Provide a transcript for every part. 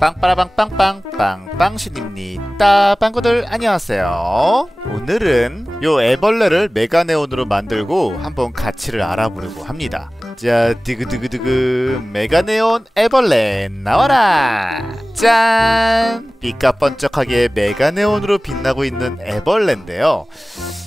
빵빠라빵빵빵 빵빵신입니다. 빵구들 안녕하세요. 오늘은 요 애벌레를 메가네온으로 만들고 한번 가치를 알아보려고 합니다. 자 드그드그드그 메가네온 애벌레 나와라! 짠! 삐까번쩍하게 메가네온으로 빛나고 있는 애벌레인데요.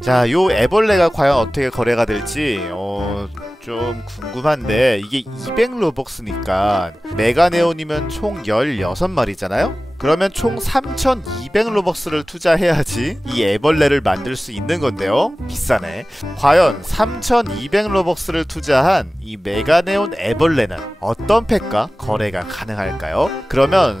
자 요 애벌레가 과연 어떻게 거래가 될지 어... 좀 궁금한데 이게 200 로벅스니까 메가네온이면 총 16마리잖아요? 그러면 총 3200 로벅스를 투자해야지 이 애벌레를 만들 수 있는 건데요 비싸네 과연 3200 로벅스를 투자한 이 메가네온 애벌레는 어떤 팩과 거래가 가능할까요? 그러면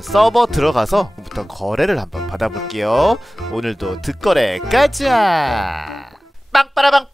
서버 들어가서 부터 거래를 한번 받아볼게요 오늘도 득거래 가자 빵빠라빵빵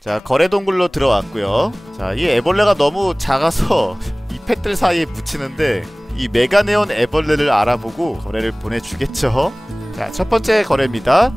자 거래 동굴로 들어왔고요 자 이 애벌레가 너무 작아서 이 팩들 사이에 묻히는데 이 메가네온 애벌레를 알아보고 거래를 보내주겠죠 자 첫번째 거래입니다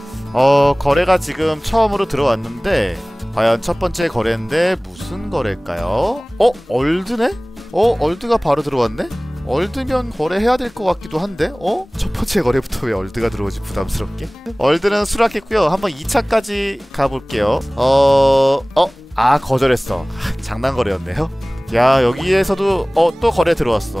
어 거래가 지금 처음으로 들어왔는데 과연 첫번째 거래인데 무슨 거래일까요? 어? 얼드네? 어? 얼드가 바로 들어왔네? 얼드면 거래해야 될 것 같기도 한데 어? 첫 번째 거래부터 왜 얼드가 들어오지? 부담스럽게? 얼드는 수락했고요. 한번 2차까지 가볼게요. 어... 어? 아 거절했어. 장난 거래였네요. 야 여기에서도 어 또 거래 들어왔어.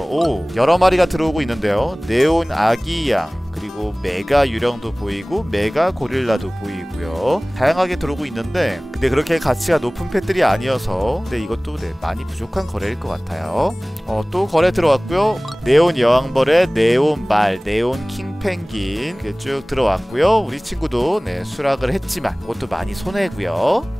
오 여러 마리가 들어오고 있는데요. 네온 아기양 그리고 메가 유령도 보이고 메가 고릴라도 보이고요. 다양하게 들어오고 있는데 근데 그렇게 가치가 높은 펫들이 아니어서 근데 이것도 네, 많이 부족한 거래일 것 같아요. 어, 또 거래 들어왔고요. 네온 여왕벌의 네온 말 네온 킹펭귄 쭉 들어왔고요. 우리 친구도 네 수락을 했지만 그것도 많이 손해고요.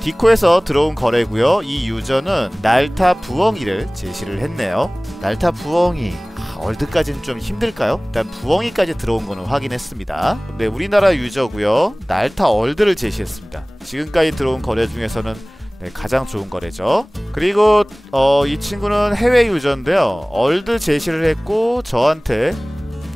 디코에서 들어온 거래고요. 이 유저는 날타 부엉이를 제시를 했네요. 날타 부엉이 얼드까지는 좀 힘들까요? 일단 부엉이까지 들어온 거는 확인했습니다. 네, 우리나라 유저고요. 날타 얼드를 제시했습니다. 지금까지 들어온 거래 중에서는 네, 가장 좋은 거래죠. 그리고 어, 이 친구는 해외 유저인데요. 얼드 제시를 했고 저한테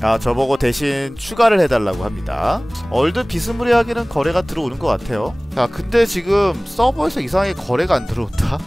아 저보고 대신 추가를 해달라고 합니다 얼드 비스무리하게는 거래가 들어오는 것 같아요 자 근데 지금 서버에서 이상하게 거래가 안 들어온다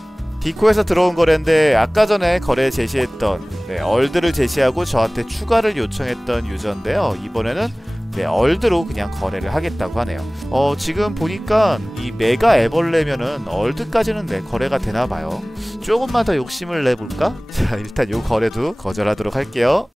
디코에서 들어온 거래인데 아까 전에 거래 제시했던 네, 얼드를 제시하고 저한테 추가를 요청했던 유저인데요. 이번에는 네, 얼드로 그냥 거래를 하겠다고 하네요. 어 지금 보니까 이 메가 애벌레면은 얼드까지는 네, 거래가 되나봐요. 조금만 더 욕심을 내볼까? 자 일단 요 거래도 거절하도록 할게요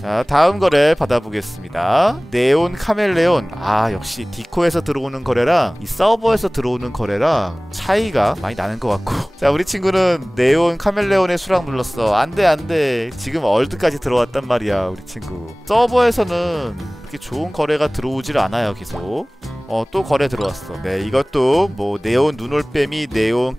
자 다음 거래 받아보겠습니다. 네온 카멜레온. 아 역시 디코에서 들어오는 거래랑 이 서버에서 들어오는 거래랑 차이가 많이 나는 것 같고. 자 우리 친구는 네온 카멜레온의 수락 눌렀어. 안돼 안돼. 지금 얼드까지 들어왔단 말이야 우리 친구. 서버에서는 그렇게 좋은 거래가 들어오질 않아요 계속. 어 또 거래 들어왔어. 네 이것도 뭐 네온 눈올빼미 네온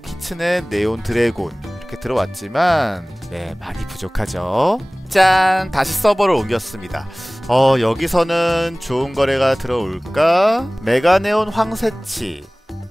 키츠네 네온 드래곤 이렇게 들어왔지만 네 많이 부족하죠 짠 다시 서버를 옮겼습니다. 어 여기서는 좋은 거래가 들어올까? 메가네온 황새치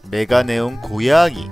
메가네온 고양이.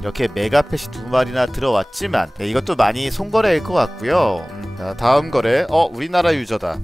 이렇게 메가펫이 두 마리나 들어왔지만 네, 이것도 많이 손거래일 것 같고요. 음, 자 다음 거래. 어 우리나라 유저다.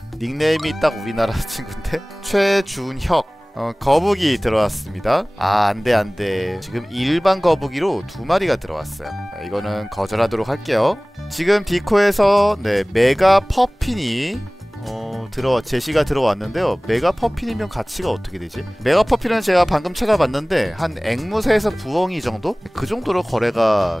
닉네임이 딱 우리나라 친구인데? 최준혁 어, 거북이 들어왔습니다. 아, 안 돼, 안 돼. 지금 일반 거북이로 두 마리가 들어왔어요. 자, 이거는 거절하도록 할게요. 지금 디코에서, 네, 메가 퍼핀이, 어, 들어, 제시가 들어왔는데요. 메가 퍼핀이면 가치가 어떻게 되지? 메가 퍼핀은 제가 방금 찾아봤는데, 한 앵무새에서 부엉이 정도? 그 정도로 거래가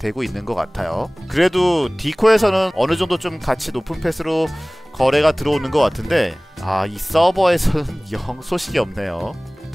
되고 있는 것 같아요. 그래도 디코에서는 어느 정도 좀 가치 높은 패스로 거래가 들어오는 것 같은데 아 이 서버에서는 영 소식이 없네요.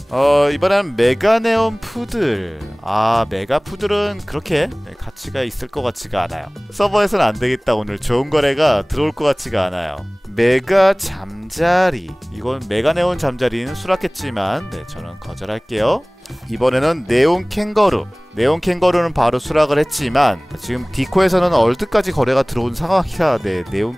어 이번엔 메가네온 푸들. 아 메가푸들은 그렇게 네, 가치가 있을 것 같지가 않아요. 서버에서는 안되겠다. 오늘 좋은 거래가 들어올 것 같지가 않아요. 메가 잠자리. 이건 메가네온 잠자리는 수락했지만 네 저는 거절할게요. 이번에는 네온 캥거루 네온 캥거루는 바로 수락을 했지만 지금 디코에서는 얼드까지 거래가 들어온 상황이라 네 네온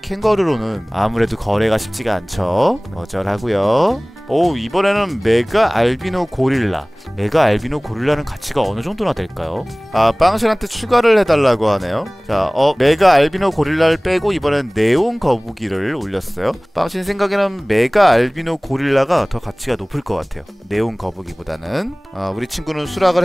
캥거루로는 아무래도 거래가 쉽지가 않죠. 거절하고요 오 이번에는 메가 알비노 고릴라. 메가 알비노 고릴라는 가치가 어느 정도나 될까요? 아 빵신한테 추가를 해달라고 하네요. 자어 메가 알비노 고릴라를 빼고 이번엔 네온 거북이를 올렸어요. 빵신 생각에는 메가 알비노 고릴라가 더 가치가 높을 것 같아요. 네온 거북이보다는. 아, 우리 친구는 수락을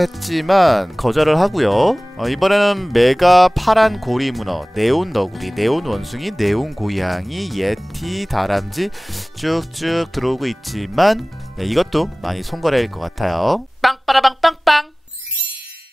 했지만 거절을 하고요. 어, 이번에는 메가 파란 고리 문어 네온 너구리 네온 원숭이 네온 고양이 예티 다람쥐 쭉쭉 들어오고 있지 만 네, 이것도 많이 손거래일 것 같아요. 빵빠라빵 빵빵.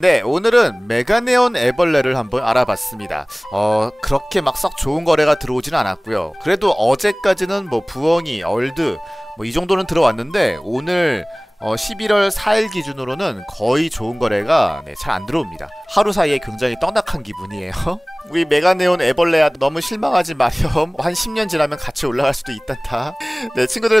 네, 오늘은 메가네온 애벌레를 한번 알아봤습니다. 어, 그렇게 막 썩 좋은 거래가 들어오지는 않았고요. 그래도 어제까지는 뭐 부엉이, 얼드 뭐 이 정도는 들어왔는데 오늘 어, 11월 4일 기준으로는 거의 좋은 거래가 네, 잘 안 들어옵니다. 하루 사이에 굉장히 떡락한 기분이에요. 우리 메가네온 애벌레야 너무 실망하지 마렴. 한 10년 지나면 같이 올라갈 수도 있단다. 네, 친구들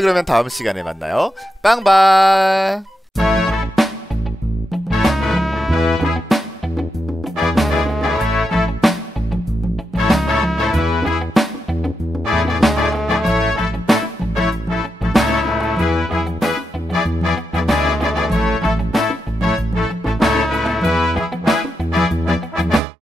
그러면 다음 시간에 만나요. 빵빵!